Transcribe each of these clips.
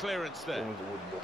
clearance there. Almost a.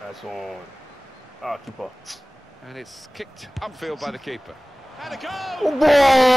That's on. Ah, keeper. And it's kicked upfield by the keeper. And a goal! Oh, boy!